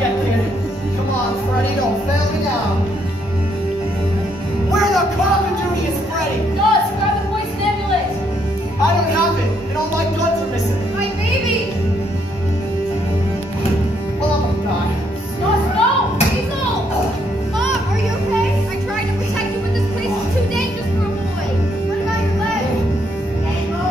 yet, kid. Come on, Freddy, don't fail me now. Where the carpenter is, Freddy.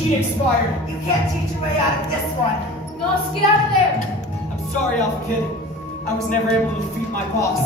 Tone, the cheat expired. You can't cheat your way out of this one. Gus, get out of there! I'm sorry, Alpha Kid. I was never able to defeat my boss.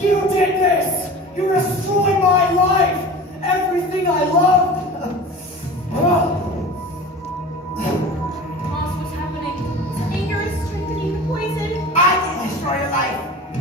You did this! You destroyed my life! Everything I loved! Moss, what's happening? Anger is strengthening the poison. I didn't destroy your life.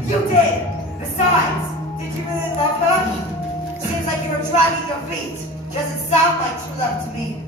You did. Besides, did you really love her? Seems like you were dragging your feet. Doesn't sound like true love to me.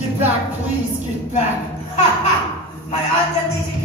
Get back, please, get back. Ha ha! My undead legion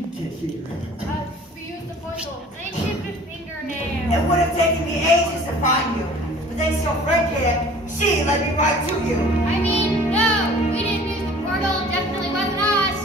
How did you get here? Uh, we used the portal. I chipped a fingernail. It would have taken me ages to find you. But thanks to a friend here, she led me right to you. I mean, no, we didn't use the portal. It definitely wasn't us.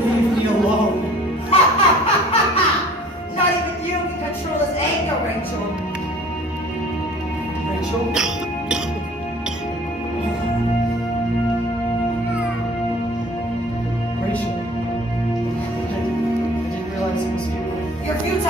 Leave me alone. Not even you can control his anger, Rachel. Rachel?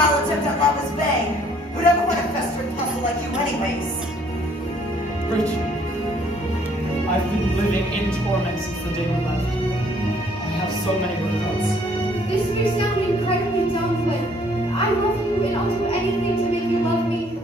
Futile attempt at love is vain. Who never want a festering puzzle like you anyways? Rachel, I've been living in torment since the day we left. I have so many regrets. This may sound incredibly dumb, but I love you and I'll do anything to make you love me.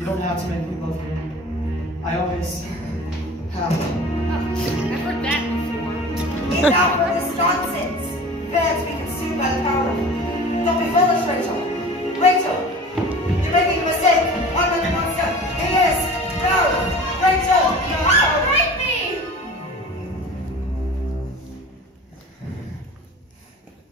You don't have to make me love you. I always have. Oh, I've heard that before. Enough of this nonsense.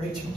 Rachel.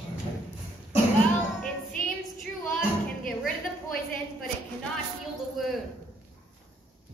Well, it seems true love can get rid of the poison, but it cannot heal the wound.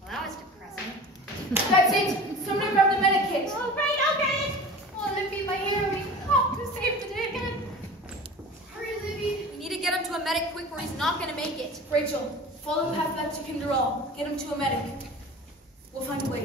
Well, that was depressing. That's it! Somebody grab the medic kit! Oh, right, I'll get it! Oh, Lippy, my enemy. Oh, to save the day again. Hurry, Libby. We need to get him to a medic quick or he's not gonna make it. Rachel, follow the path back to Kinderall. Get him to a medic. We'll find a way.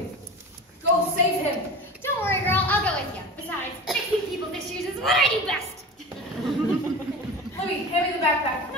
back, back.